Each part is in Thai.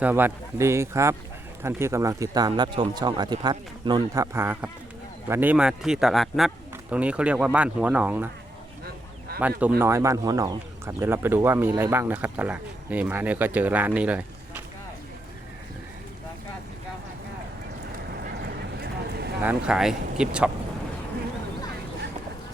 สวัสดีครับ ท่านที่กำลังติดตามรับชมช่องอธิพัฒน์นนทภาครับ วันนี้มาที่ตลาดนัด ตรงนี้เขาเรียกว่าบ้านหัวหนองนะ บ้านตุ่มน้อยบ้านหัวหนองครับเดี๋ยวเราไปดูว่ามีอะไรบ้างนะครับ ตลาดนี่มาเนี่ยก็เจอร้านนี้เลย ร้านขายกิฟช็อป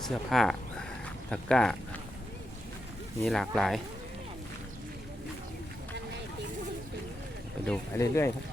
เสื้อผ้าตะกร้ามีหลากหลาย ไป ดูไปเรื่อยๆครับ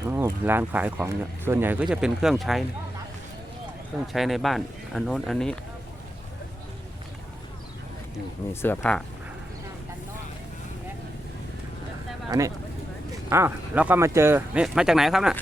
โอ้ร้านขายของเนี่ยส่วนใหญ่ก็จะเป็นเครื่องใช้นะเครื่องใช้ในบ้าน อันโน้นอันนี้นี่มีเสื้อผ้า อันนี้ อ้าวเราก็มาเจอ นี่ มาจากไหนครับน่ะ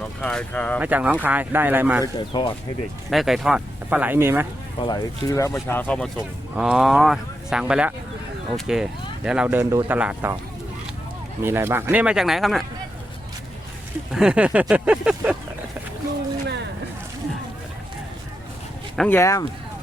น้องคายครับมาจากหน้องคายได้อะไรมาด้ไก่ทอดให้เด็ก ได้ไก่ทอด ปลาไหลมีไหมปลาไหลซื้อแล้วเมื่อเช้าเข้ามาส่ง อ๋อ สั่งไปแล้ว โอเค เดี๋ยวเราเดินดูตลาดต่อ มีอะไรบ้าง อันนี้มาจากไหนครับเนี่ยลุงน่ะน้องแยม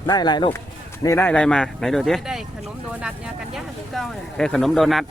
ได้อะไรลูก นี่ได้อะไรมา ไหนดูดิได้ขนมโดนัทยากันย่าถึงเก้าเนี่ยได้ขนมโดนัท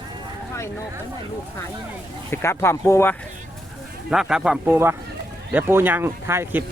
ห้อยนกแล้วเหมือนลูกขายอยู่สิกลับพร้อมปูวะแล้วกลับพร้อมปูวะเดี๋ยวปูยังถ่ายคลิป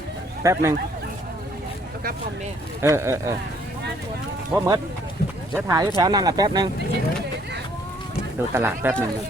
แป๊บหนึ่งแล้วก็พ่อแม่ เออเออเออว่าเมด เดี๋ยวถ่ายอยู่แถวนั้นแหละแป๊บหนึ่งดูตลาดแป๊บหนึ่งนะ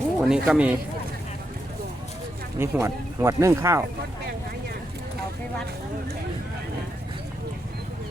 อู้วันนี้ก็มี มีหวดหวดนึ่งข้าว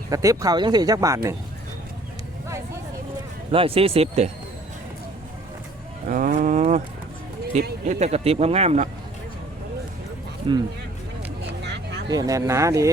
กระติบเข่าวยังสี่จักบาทนี่ร้อยสี่สิบเด้อ๋อติบนี่แต่กระติบงามๆเนาะอืมนี่แน่นหนาดี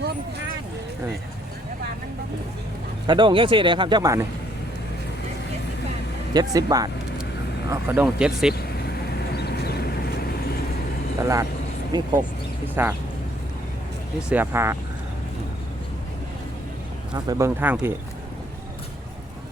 ร่วมข้างเออ กระด้งยังสี่เลยครับจักบาทนี่เจ็ดสิบบาทอ๋อกระด้งเจ็ดสิบตลาดนี่คกพิสากนี่เสือผาเอาไปเบิ้งทางพี่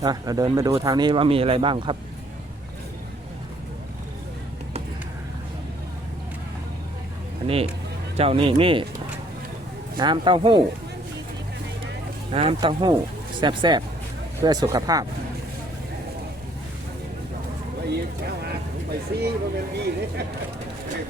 อะเราเดินไปดูทางนี้ว่ามีอะไรบ้างครับอันนี้เจ้านี่นี่น้ำเต้าหู้ น้ำเต้าหู้ แซ่บๆ เพื่อสุขภาพ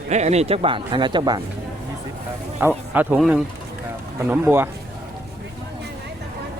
เอ้ยอันนี้จักบาทอันละจักบาท20ครับเอาเอาถุงหนึ่งครับขนมบัว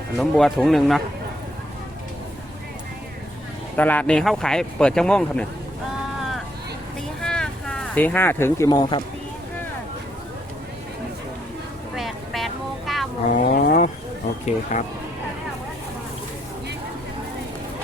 ขนมบัวถุงหนึ่งเนาะตลาดนี้เข้าขายเปิดจังโมงครับเนี่ยเอ่อตีห้าค่ะตีห้าถึงกี่โมงครับตีห้าแปดแปดโมงเก้าโมอ๋องโอเคครับ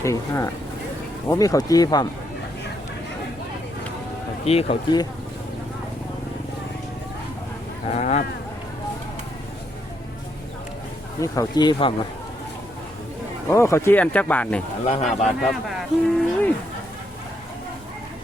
ตีห้าโอ้มีข้าวจี้พร้อมข้าวจี้ข้าวจี้ครับนี่ข้าวจี้พร้อมนะโอ้ข้าวจี้อันจักบาทนี่อันละห้าบาทครับบาท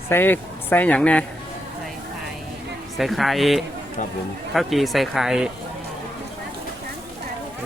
ใส่ใส่อย่างเนี่ยใส่ไข่ใส่ไข่ครับผมข้าวจีใส่ไข่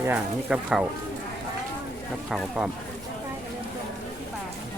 อย่างนี้กับเขาวกับเขาวพร้อม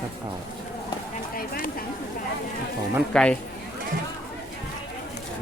กับเขาวกันไก่บ้านสามสิบบาทจ้ะของมันไก่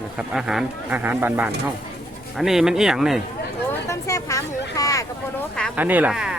นะครับอาหารอาหารบานๆเฮ้าอันนี้มันอีหยังเนี่ยโอ้ต้มแซ่บขาหมูค่ะกระโปโรขาหมูอันนี้ล่ะ ค่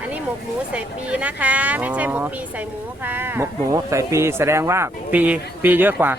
อันนี้หมกหมูใส่ปีนะคะ ไม่ใช่หมกปีใส่หมูค่ะหมกหมูใส่ปีแสดงว่าปีปีเยอะกว่า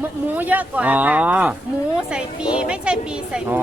หมกหมูเยอะกว่าอ๋อ ค่ะหมูใส่ปีไม่ใช่ปีใส่หอ๋อมู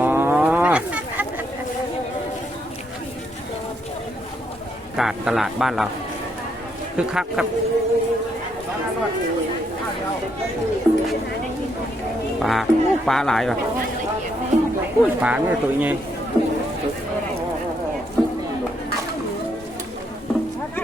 กาดตลาดบ้านเรา คึกคักครับปลาปลาหลายป่ะอุ้ยปลาเนี่ยตัวไง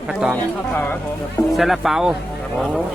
กระตองเซลาเปา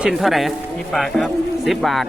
ชิ้นเท่าไหร่นี่ปลาครับสิบบาท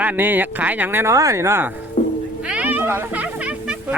ร้านนี้ขายอย่างแน่นอนนี่เนาะ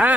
ฮะ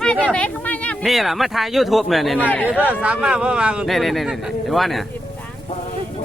มาจากไหนเข้ามาย่ำ นี่แหละมาถ่ายยูทูบเนี่ยเนี่ยเนี่ยเนี่ยสามารถเพราะว่าเนี่ยเนี่ยเนี่ยเนี่ยเห็นว่าเนี่ย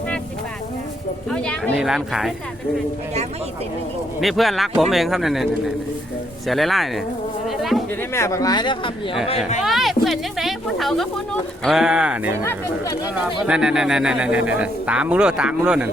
ห้าสิบบาทจ้ะเอายางอันนี้ร้านขาย ยางไม่อีกสิบนึงนี่เพื่อนรักผมเองครับเนี่ยเนี่ยเนี่ยเนี่ยเสียไล่ๆเนี่ยอยู่ในแม่บักหลายแล้วครับเหี่ยวเออเออโอ้ยเพื่อนยังไงผู้เฒ่ากับผู้หนุ่มเออเนี่ยถ้าเป็นเพื่อนยังไงนั่นนั่นนั่นนั่นนั่นนั่นนั่นตามมึงด้วยตามมึงด้วยนั่น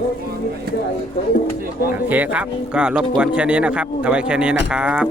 โอเคครับ ก็รบกวนแค่นี้นะครับเอาไว้แค่นี้นะครับ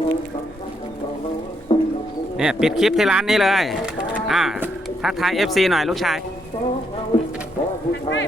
เนี่ยปิดคลิปที่ร้านนี้เลย อ่าทักทาย FC หน่อยลูกชาย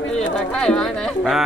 นี่ตะไคร้มาไหนอ่า